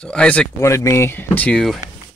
So Isaac wanted me to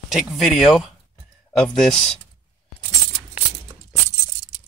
take video of this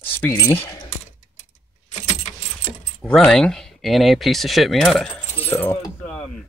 Speedy running in a piece of shit Miata. So, was, um,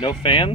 no fans?